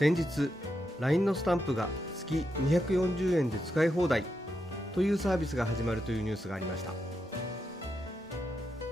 先日 LINE のスタンプが月240円で使い放題というサービスが始まるというニュースがありました。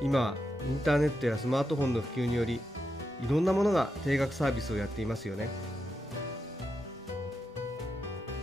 今インターネットやスマートフォンの普及によりいろんなものが定額サービスをやっていますよね。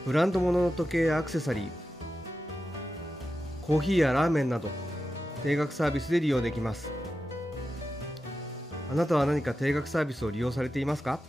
ブランド物の時計やアクセサリーコーヒーやラーメンなど定額サービスで利用できます。あなたは何か定額サービスを利用されていますか？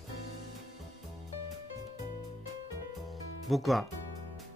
僕は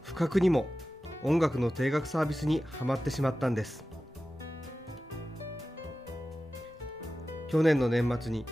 不覚にも音楽の定額サービスにはまってしまったんです。去年の年末に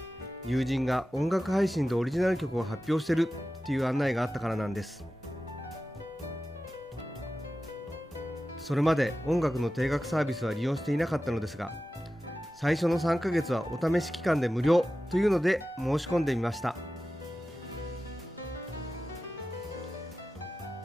友人が音楽配信でオリジナル曲を発表してるっていう案内があったからなんです。それまで音楽の定額サービスは利用していなかったのですが最初の3ヶ月はお試し期間で無料というので申し込んでみました。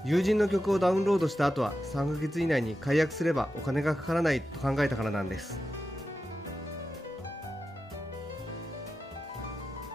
友人の曲をダウンロードした後は3ヶ月以内に解約すればお金がかからないと考えたからなんです。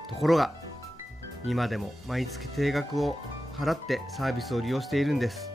ところが今でも毎月定額を払ってサービスを利用しているんです。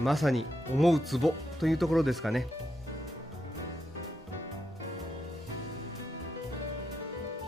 まさに思うツボというところですかね。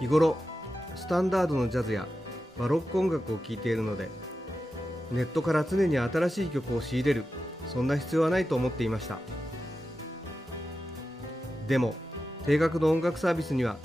日頃スタンダードのジャズやバロック音楽を聴いているのでネットから常に新しい曲を仕入れるそんな必要はないと思っていました。でも定額の音楽サービスには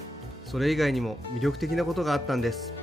それ以外にも魅力的なことがあったんです。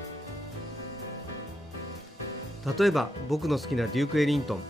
例えば僕の好きなデューク・エリントン。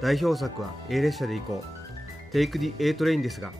代表作は A 列車で行こう。Take the A トレインですが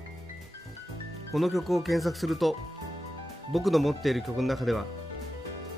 この曲を検索すると僕の持っている曲の中では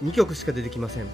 2曲しか出てきません。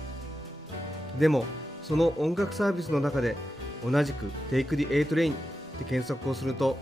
でもその音楽サービスの中で同じく Take the A Train って検索をすると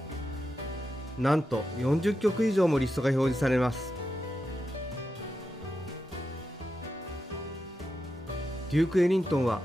なんと40曲以上もリストが表示されます。デューク・エリントンは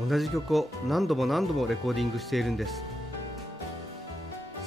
同じ曲を何度も何度もレコーディングしているんです。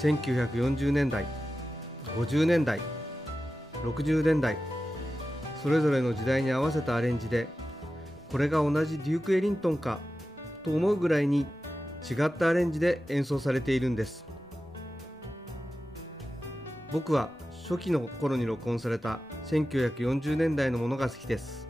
1940年代50年代60年代それぞれの時代に合わせたアレンジでこれが同じデューク・エリントンかと思うぐらいに違ったアレンジで演奏されているんです。僕は初期の頃に録音された1940年代のものが好きです。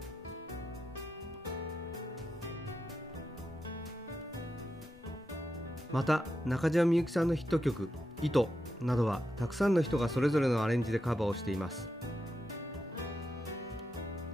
また中島みゆきさんのヒット曲「糸」などはたくさんの人がそれぞれのアレンジでカバーをしています。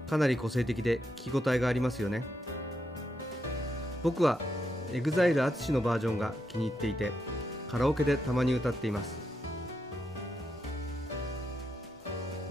かなり個性的で聞き応えがありますよね。僕は EXILE 淳のバージョンが気に入っていてカラオケでたまに歌っています。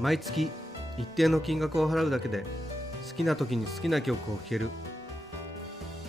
毎月一定の金額を払うだけで好きな時に好きな曲を聴ける。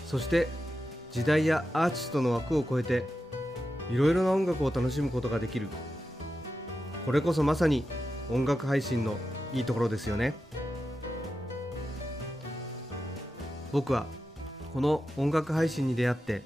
そして時代やアーティストの枠を超えていろいろな音楽を楽しむことができる。これこそまさに音楽配信のいいところですよね。僕はこの音楽配信に出会って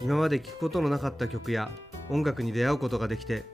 今まで聴くことのなかった曲や音楽に出会うことができて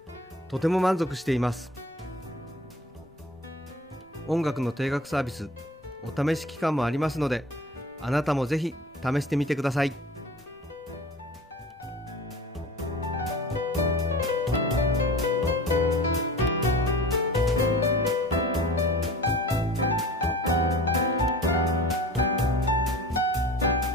とても満足しています音楽の定額サービスお試し期間もありますのであなたもぜひ試してみてください。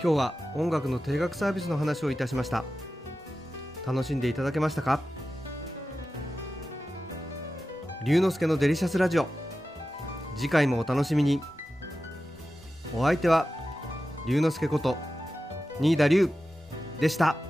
今日は音楽の定額サービスの話をいたしました。楽しんでいただけましたか？龍之介のデリシャスラジオ。次回もお楽しみに。お相手は龍之介こと新田龍でした。